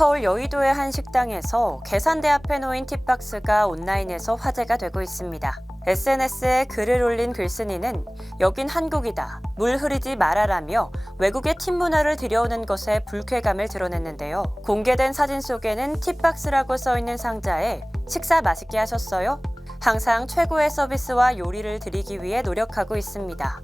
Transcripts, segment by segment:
서울 여의도의 한 식당에서 계산대 앞에 놓인 팁박스가 온라인에서 화제가 되고 있습니다. SNS에 글을 올린 글쓴이는 여긴 한국이다. 물 흐르지 말아라며 외국의 팁 문화를 들여오는 것에 불쾌감을 드러냈는데요. 공개된 사진 속에는 팁박스라고 써 있는 상자에 식사 맛있게 하셨어요? 항상 최고의 서비스와 요리를 드리기 위해 노력하고 있습니다.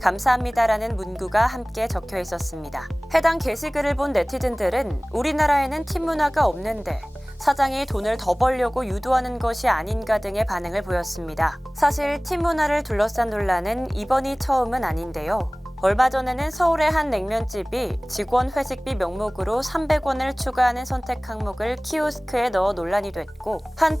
감사합니다라는 문구가 함께 적혀 있었습니다. 해당 게시글을 본 네티즌들은 우리나라에는 팁 문화가 없는데 사장이 돈을 더 벌려고 유도하는 것이 아닌가 등의 반응을 보였습니다. 사실 팁 문화를 둘러싼 논란은 이번이 처음은 아닌데요. 얼마 전에는 서울의 한 냉면집이 직원 회식비 명목으로 300원을 추가하는 선택 항목을 키오스크에 넣어 논란이 됐고 한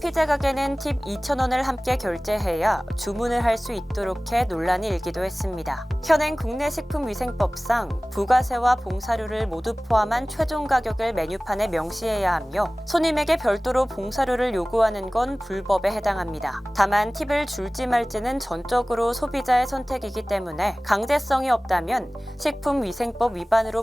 피자 가게는 팁 2,000원을 함께 결제해야 주문을 할 수 있도록 해 논란이 일기도 했습니다. 현행 국내 식품위생법상 부가세와 봉사료를 모두 포함한 최종 가격을 메뉴판에 명시해야 하며 손님에게 별도로 봉사료를 요구하는 건 불법에 해당합니다. 다만 팁을 줄지 말지는 전적으로 소비자의 선택이기 때문에 강제성이 없다면 식품위생법 위반으로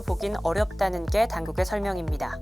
보긴 어렵다는 게 당국의 설명입니다.